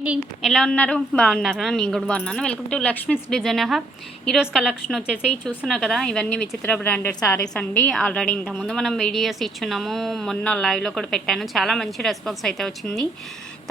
అండి. ఎలా ఉన్నారు? బాగున్నారా? నేను కూడా బాగున్నాను. Welcome to Lakshmi's design hub ఈరోజు కలెక్షన్ వచ్చేసి చూస్తున్నారు కదా ఇవన్నీ విచిత్ర బ్రాండెడ్ సారీస్ అండి. ఆల్రెడీ ఇంతకుముందు మనం వీడియోస్ ఇచ్చున్నాము. మొన్న లైవ్లో కూడా పెట్టాను. చాలా మంచి రెస్పాన్స్ అయితే వచ్చింది.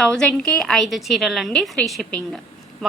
థౌజండ్కి ఐదు చీరలు అండి ఫ్రీ షిప్పింగ్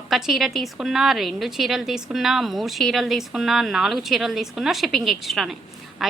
ఒక్క చీర తీసుకున్నా రెండు చీరలు తీసుకున్నా మూడు చీరలు తీసుకున్నా నాలుగు చీరలు తీసుకున్నా షిప్పింగ్ ఎక్స్ట్రానే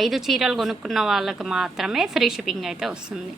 ఐదు చీరలు కొనుక్కున్న వాళ్ళకి మాత్రమే ఫ్రీ షిప్పింగ్ అయితే వస్తుంది.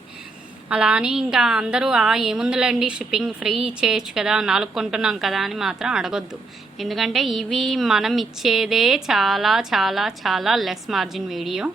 అలా అని ఇంకా అందరూ ఆ ఏముందిలేండి షిప్పింగ్ ఫ్రీ చేయొచ్చు కదా నాలుగు కొంటున్నాం కదా అని మాత్రం అడగొద్దు. ఎందుకంటే ఇవి మనం ఇచ్చేదే చాలా చాలా చాలా లెస్ మార్జిన్ వీడియో.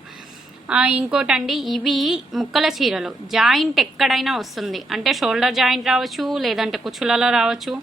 ఇంకోటండి ఇవి ముక్కల చీరలు. జాయింట్ ఎక్కడైనా వస్తుంది. అంటే షోల్డర్ జాయింట్ రావచ్చు లేదంటే కుచ్చులలో రావచ్చు.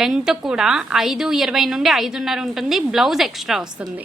లెంత్ కూడా ఐదు ఇరవై నుండి ఐదున్నర ఉంటుంది. బ్లౌజ్ ఎక్స్ట్రా వస్తుంది.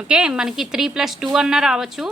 ఓకే మనకి త్రీ ప్లస్ టూ అన్న రావచ్చు.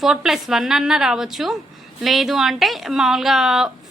ఫోర్ ప్లస్ వన్ అన్న రావచ్చు. లేదు అంటే మామూలుగా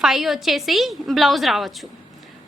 ఫైవ్ వచ్చేసి బ్లౌజ్ రావచ్చు.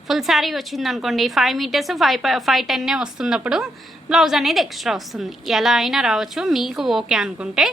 ఫుల్ శారీ వచ్చింది అనుకోండి ఫైవ్ మీటర్స్ ఫైవ్ ఫైవ్ టెన్నే వస్తుంది అప్పుడు బ్లౌజ్ అనేది ఎక్స్ట్రా వస్తుంది. ఎలా అయినా రావచ్చు మీకు ఓకే అనుకుంటే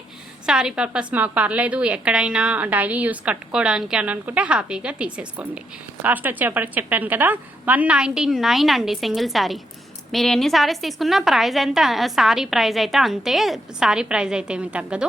శారీ పర్పస్ మాకు పర్లేదు ఎక్కడైనా డైలీ యూస్ కట్టుకోవడానికి అని అనుకుంటే హ్యాపీగా తీసేసుకోండి. కాస్ట్ వచ్చేప్పటికి చెప్పాను కదా వన్ నైంటీ నైన్ అండి సింగిల్ శారీ మీరు ఎన్ని సారీస్ తీసుకున్నా ప్రైస్ ఎంత శారీ ప్రైస్ అయితే అంతే శారీ ప్రైస్ అయితే ఏమి తగ్గదు.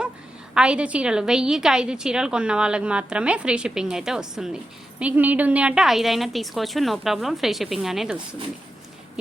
ఐదు చీరలు వెయ్యికి ఐదు చీరలు కొన్న వాళ్ళకి మాత్రమే ఫ్రీ షిప్పింగ్ అయితే వస్తుంది. మీకు నీడ్ ఉంది అంటే ఐదైనా తీసుకోవచ్చు నో ప్రాబ్లం ఫ్రీ షిప్పింగ్ అనేది వస్తుంది.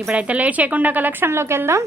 ఇప్పుడైతే లేట్ చేయకుండా కలెక్షన్లోకి వెళ్దాం.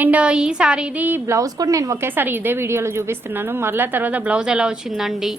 అండ్ ఈసారి ఇది బ్లౌజ్ కూడా నేను ఒకేసారి ఇదే వీడియోలో చూపిస్తున్నాను. మరలా తర్వాత బ్లౌజ్ ఎలా వచ్చిందండి?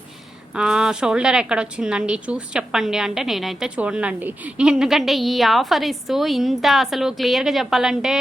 షోల్డర్ ఎక్కడ వచ్చిందండి? చూసి చెప్పండి అంటే నేనైతే చూడండి ఎందుకంటే ఈ ఆఫర్ ఇస్తూ ఇంత అసలు క్లియర్గా చెప్పాలంటే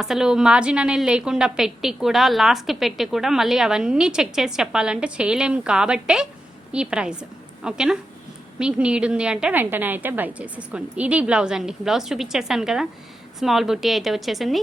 అసలు మార్జిన్ అనేది లేకుండా పెట్టి కూడా లాస్ట్కి పెట్టి కూడా మళ్ళీ అవన్నీ చెక్ చేసి చెప్పాలంటే చేయలేము కాబట్టే ఈ ప్రైస్ ఓకేనా? మీకు నీడ్ ఉంది అంటే వెంటనే అయితే బై చేసేసుకోండి. ఇది బ్లౌజ్ అండి. బ్లౌజ్ చూపించేసాను కదా. స్మాల్ బుట్టి అయితే వచ్చేసింది.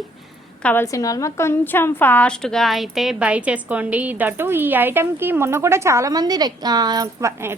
కావాల్సిన వాళ్ళు మాకు కొంచెం ఫాస్ట్గా అయితే బై చేసుకోండి. దట్టు ఈ ఐటెంకి మొన్న కూడా చాలామంది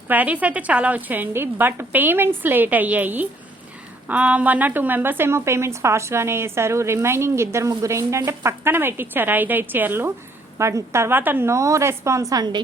క్వైరీస్ అయితే చాలా వచ్చాయండి. బట్ పేమెంట్స్ లేట్ అయ్యాయి. వన్ ఆర్ టూ మెంబర్స్ ఏమో పేమెంట్స్ ఫాస్ట్గానే చేశారు రిమైనింగ్ ఇద్దరు ముగ్గురు ఏంటంటే పక్కన పెట్టించారు ఐదైదు చీరలు. బట్ తర్వాత నో రెస్పాన్స్ అండి.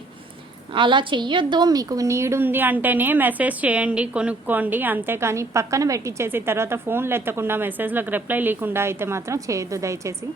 అలా చెయ్యొద్దు మీకు నీడ్ ఉంది అంటేనే మెసేజ్ చేయండి కొనుక్కోండి అంతేకాని పక్కన పెట్టించేసి తర్వాత ఫోన్లు ఎత్తకుండా మెసేజ్లకు రిప్లై లేకుండా అయితే మాత్రం చేయొద్దు దయచేసి.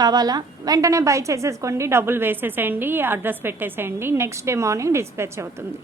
కావాలా? వెంటనే బై చేసేసుకోండి డబ్బులు వేసేసేయండి అడ్రస్ పెట్టేసేయండి నెక్స్ట్ డే మార్నింగ్ డిస్పాచ్ అవుతుంది.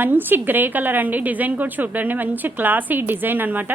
మంచి గ్రే కలర్ అండి. డిజైన్ కూడా చూడండి. మంచి క్లాసీ డిజైన్ అనమాట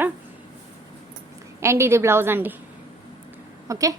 అండ్ ఇది బ్లౌజ్ అండి. ఓకే.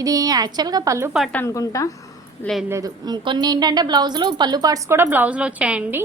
ఇది యాక్చువల్గా పళ్ళు పాట అనుకుంటా. లేదు లేదు. కొన్ని ఏంటంటే బ్లౌజులు పళ్ళు పార్ట్స్ కూడా బ్లౌజ్లో వచ్చాయండి.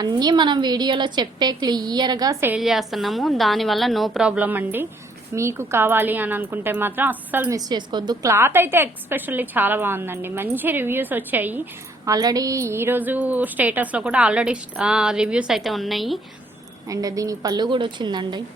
అన్నీ మనం వీడియోలో చెప్తే క్లియర్గా సేల్ చేస్తున్నాము. దానివల్ల నో ప్రాబ్లం అండి. మీకు కావాలి అని అనుకుంటే మాత్రం అస్సలు మిస్ చేసుకోవద్దు. క్లాత్ అయితే ఎక్స్పెషల్లీ చాలా బాగుందండి. మంచి రివ్యూస్ వచ్చాయి. ఆల్రెడీ ఈరోజు స్టేటస్లో కూడా ఆల్రెడీ రివ్యూస్ అయితే ఉన్నాయి. అండ్ దీనికి పళ్ళు కూడా వచ్చిందండి.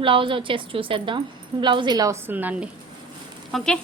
బ్లౌజ్ వచ్చేసి చూసేద్దాం. బ్లౌజ్ ఇలా వస్తుందండి. ఓకే?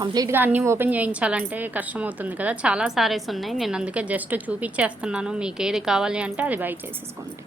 కంప్లీట్గా అన్నీ ఓపెన్ చేయించాలంటే కష్టం అవుతుంది కదా. చాలా సారీస్ ఉన్నాయి. నేను అందుకే జస్ట్ చూపించేస్తున్నాను. మీకు ఏది కావాలి అంటే అది బై చేసేసుకోండి.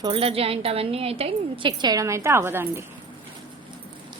షోల్డర్ జాయింట్ అవన్నీ అయితే చెక్ చేయడం అయితే అవ్వదండి.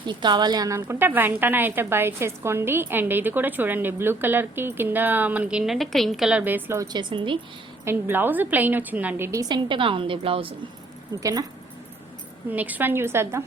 మీకు కావాలి అని అనుకుంటే వెంటనే అయితే బై చేసుకోండి. అండ్ ఇది కూడా చూడండి బ్లూ కలర్కి కింద మనకి ఏంటంటే క్రీమ్ కలర్ బేస్లో వచ్చేసింది. అండ్ బ్లౌజ్ ప్లెయిన్ వచ్చిందండి డీసెంట్గా ఉంది బ్లౌజ్. ఓకేనా? నెక్స్ట్ వన్ చూసేద్దాం.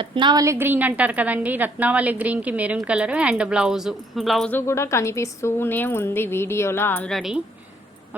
రత్నావళి గ్రీన్ అంటారు కదండి రత్నావళి గ్రీన్కి maroon colour and blouse. Blouse కూడా కనిపిస్తూనే ఉంది వీడియోలో ఆల్రెడీ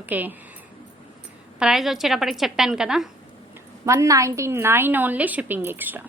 ఓకే. ప్రైస్ వచ్చేటప్పటికి చెప్పాను కదా. One ninety nine only shipping extra.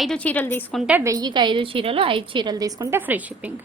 ఐదు చీరలు తీసుకుంటే వెయ్యికి ఐదు చీరలు ఐదు చీరలు తీసుకుంటే ఫ్రీ షిప్పింగ్.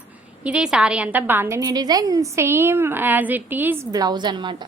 ఇది సారీ అంతా బాగుంది design same as it is blouse అనమాట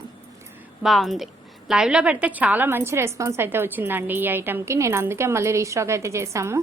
బాగుంది. లైవ్లో పెడితే చాలా మంచి రెస్పాన్స్ అయితే వచ్చిందండి ఈ ఐటెంకి నేను అందుకే మళ్ళీ రీస్టాక్ అయితే చేసాము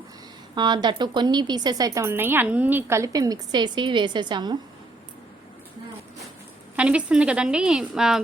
దట్టు కొన్ని పీసెస్ అయితే ఉన్నాయి. అన్నీ కలిపి మిక్స్ చేసి వేసేసాము. కనిపిస్తుంది కదండి.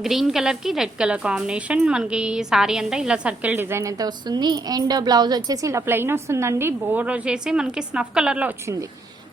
గ్రీన్ కలర్కి రెడ్ కలర్ కాంబినేషన్. మనకి సారీ అంతా ఇలా సర్కిల్ డిజైన్ అయితే వస్తుంది. అండ్ బ్లౌజ్ వచ్చేసి ఇలా ప్లెయిన్ వస్తుందండి. బోర్డ్ వచ్చేసి మనకి స్నఫ్ కలర్లో వచ్చింది.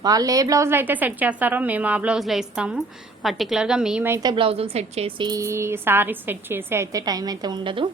వాళ్ళు ఏ బ్లౌజ్లో అయితే సెట్ చేస్తారో మేము ఆ బ్లౌజ్లో ఇస్తాము. పర్టికులర్గా మేమైతే బ్లౌజులు సెట్ చేసి సారీస్ సెట్ చేసి అయితే టైం అయితే ఉండదు.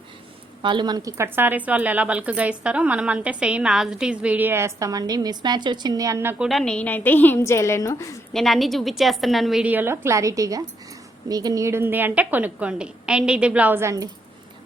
వాళ్ళు మనకి కట్ సారీస్ వాళ్ళు ఎలా బల్క్గా ఇస్తారో మనం అంతే same as it is video వేస్తామండి. మిస్ మ్యాచ్ వచ్చింది అన్న కూడా నేనైతే ఏం చేయలేను. నేను అన్నీ చూపించేస్తున్నాను వీడియోలో క్లారిటీగా మీకు నీడ్ ఉంది అంటే కొనుక్కోండి. అండ్ ఇది బ్లౌజ్ అండి.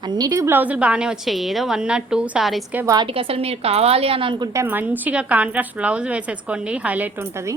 అన్నిటికీ బ్లౌజులు బాగానే వచ్చాయి. ఏదో వన్ ఆర్ టూ సారీస్కే వాటికి అసలు మీరు కావాలి అని అనుకుంటే మంచిగా కాంట్రాస్ట్ బ్లౌజ్ వేసేసుకోండి. హైలైట్ ఉంటుంది.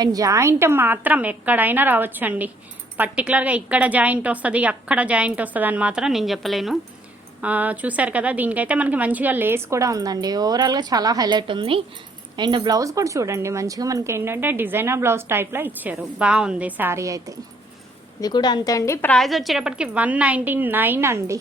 అండ్ జాయింట్ మాత్రం ఎక్కడైనా రావచ్చండి. పర్టికులర్గా ఇక్కడ జాయింట్ వస్తుంది అక్కడ జాయింట్ వస్తుంది అని మాత్రం నేను చెప్పలేను. చూసారు కదా దీనికైతే మనకి మంచిగా లేస్ కూడా ఉందండి. ఓవరాల్గా చాలా హైలైట్ ఉంది. అండ్ బ్లౌజ్ కూడా చూడండి. మంచిగా మనకి ఏంటంటే డిజైనర్ బ్లౌజ్ టైప్లో ఇచ్చారు. బాగుంది శారీ అయితే. ఇది కూడా అంతే అండి. ప్రైస్ వచ్చేటప్పటికి వన్ నైంటీ నైన్ అండి.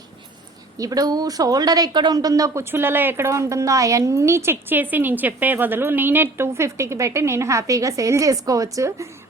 ఇప్పుడు షోల్డర్ ఎక్కడ ఉంటుందో కుచ్చులలో ఎక్కడ ఉంటుందో అవన్నీ చెక్ చేసి నేను చెప్పే బదులు నేనే టూ ఫిఫ్టీకి పెట్టి నేను హ్యాపీగా సేల్ చేసుకోవచ్చు.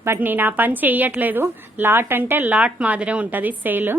బట్ నేను ఆ పని చేయట్లేదు లాట్ అంటే లాట్ మాదిరే ఉంటుంది సేల్.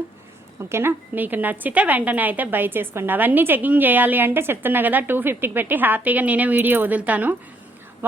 ఓకేనా? మీకు నచ్చితే వెంటనే అయితే బై చేసుకోండి. అవన్నీ చెకింగ్ చేయాలి అంటే చెప్తున్నా కదా టూ ఫిఫ్టీకి పెట్టి హ్యాపీగా నేనే వీడియో వదులుతాను.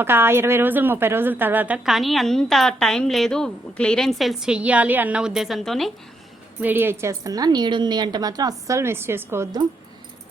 ఒక ఇరవై రోజులు ముప్పై రోజుల తర్వాత. కానీ అంత టైం లేదు. క్లియరెన్స్ సేల్స్ చెయ్యాలి అన్న ఉద్దేశంతోనే వీడియో ఇచ్చేస్తున్నా. నీడ్ ఉంది అంటే మాత్రం అస్సలు మిస్ చేసుకోవద్దు.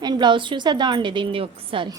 అండ్ బ్లౌజ్ చూసేద్దామండి దీన్ని ఒకసారి.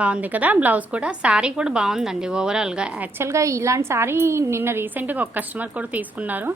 బాగుంది కదా బ్లౌజ్ కూడా? శారీ కూడా బాగుందండి ఓవరాల్గా. యాక్చువల్గా ఇలాంటి శారీ నిన్న రీసెంట్గా ఒక కస్టమర్ కూడా తీసుకున్నారు.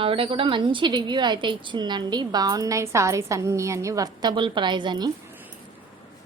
ఆవిడ కూడా మంచి రివ్యూ అయితే ఇచ్చిందండి. బాగున్నాయి శారీస్ అన్నీ అని వర్తబుల్ ప్రైస్ అని.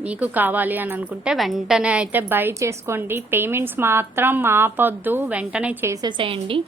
మీకు కావాలి అని అనుకుంటే వెంటనే అయితే బై చేసుకోండి. పేమెంట్స్ మాత్రం ఆపొద్దు. వెంటనే చేసేసేయండి.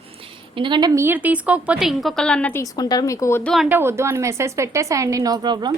ఎందుకంటే మీరు తీసుకోకపోతే ఇంకొకళ్ళన్నా తీసుకుంటారు. మీకు వద్దు అంటే వద్దు అని మెసేజ్ పెట్టేసేయండి. నో ప్రాబ్లం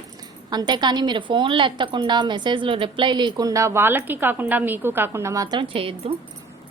అంతేకాని మీరు ఫోన్లు ఎత్తకుండా మెసేజ్లు రిప్లై లేకుండా వాళ్ళకి కాకుండా మీకు కాకుండా మాత్రం చేయొద్దు.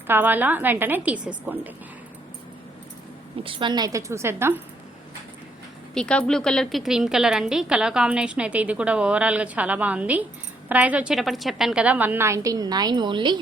కావాలా? వెంటనే తీసేసుకోండి. నెక్స్ట్ వన్ అయితే చూసేద్దాం. పీకాక్ బ్లూ కలర్కి క్రీమ్ కలర్ అండి. కలర్ కాంబినేషన్ అయితే ఇది కూడా ఓవరాల్గా చాలా బాగుంది. ప్రైస్ వచ్చేటప్పటికి చెప్పాను కదా వన్ నైంటీ నైన్ ఓన్లీ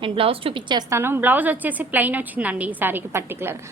నేను బ్లౌజ్ చూపించేస్తాను. బ్లౌజ్ వచ్చేసి ప్లెయిన్ వచ్చిందండి ఈ సారీకి పర్టికులర్గా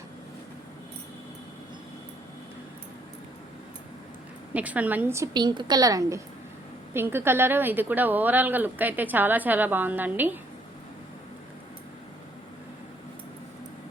నెక్స్ట్ వన్ మంచి పింక్ కలర్ అండి. పింక్ కలర్ ఇది కూడా ఓవరాల్గా లుక్ అయితే చాలా చాలా బాగుందండి.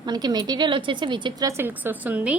మనకి మెటీరియల్ వచ్చేసి విచిత్ర సిల్క్స్ వస్తుంది.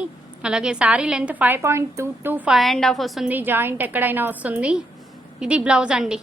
అలాగే sari length five point two two five and half వస్తుంది. జాయింట్ ఎక్కడైనా వస్తుంది. ఇది బ్లౌజ్ అండి.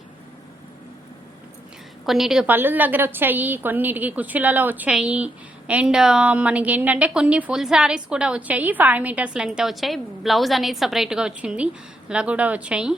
కొన్నిటికి పళ్ళుల దగ్గర వచ్చాయి కొన్నిటికి కుచ్చులలో వచ్చాయి. అండ్ మనకి ఏంటంటే కొన్ని ఫుల్ శారీస్ కూడా వచ్చాయి ఫైవ్ మీటర్స్ లెంత్ వచ్చాయి. బ్లౌజ్ అనేది సపరేట్గా వచ్చింది. అలా కూడా వచ్చాయి.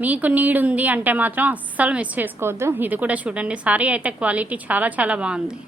మీకు నీడ్ ఉంది అంటే మాత్రం అస్సలు మిస్ చేసుకోవద్దు. ఇది కూడా చూడండి. సారీ అయితే క్వాలిటీ చాలా చాలా బాగుంది.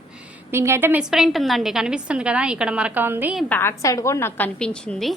దీనికైతే మిస్ ప్రింట్ ఉందండి. కనిపిస్తుంది కదా? ఇక్కడ మరక ఉంది. బ్యాక్ సైడ్ కూడా నాకు కనిపించింది.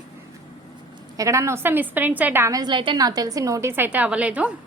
ఎక్కడన్నా వస్తే మిస్ ప్రింట్స్ డ్యామేజ్లు అయితే నాకు తెలిసి నోటీస్ అయితే అవ్వలేదు.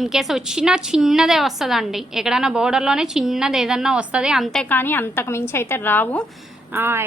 ఇన్ కేస్ వచ్చినా చిన్నదే వస్తుందండి. ఎక్కడైనా బోర్డర్లోనే చిన్నది ఏదన్నా వస్తుంది. అంతేకాని అంతకు మించి అయితే రావు.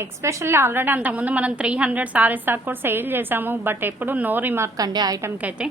ఎక్స్పెషల్లీ ఆల్రెడీ అంతకుముందు మనం త్రీ హండ్రెడ్ సారీస్ దాకా కూడా సేల్ చేసాము బట్ ఎప్పుడు నో రిమార్క్ అండి ఐటమ్కి అయితే.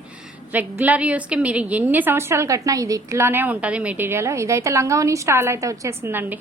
రెగ్యులర్ యూస్కి మీరు ఎన్ని సంవత్సరాలు కట్టినా ఇది ఇట్లానే ఉంటుంది మెటీరియల్ ఇదైతే లంగవని స్టైల్ అయితే వచ్చేసిందండి.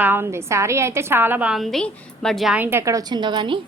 బాగుంది. శారీ అయితే చాలా బాగుంది. బట్ జాయింట్ ఎక్కడ వచ్చిందో కానీ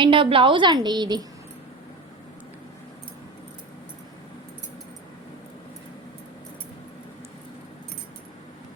అండ్ బ్లౌజ్ అండి ఇది.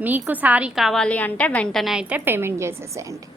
మీకు సారీ కావాలి అంటే వెంటనే అయితే పేమెంట్ చేసేసేయండి.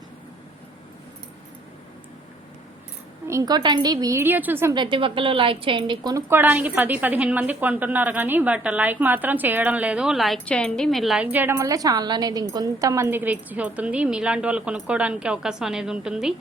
ఇంకోటండి వీడియో చూసిన ప్రతి ఒక్కరు లైక్ చేయండి. కొనుక్కోవడానికి పది పదిహేను మంది కొంటున్నారు కానీ బట్ లైక్ మాత్రం చేయడం లేదు. లైక్ చేయండి. మీరు లైక్ చేయడం వల్లే ఛానల్ అనేది ఇంకొంతమందికి రీచ్ అవుతుంది. మీలాంటి వాళ్ళు కొనుక్కోవడానికి అవకాశం అనేది ఉంటుంది.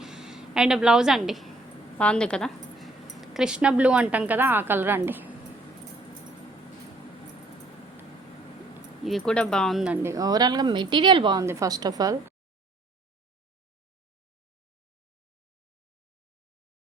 అండ్ బ్లౌజ్ అండి బాగుంది కదా? కృష్ణ బ్లూ అంటాం కదా ఆ కలర్ అండి. ఇది కూడా బాగుందండి. ఓవరాల్గా మెటీరియల్ బాగుంది ఫస్ట్ ఆఫ్ ఆల్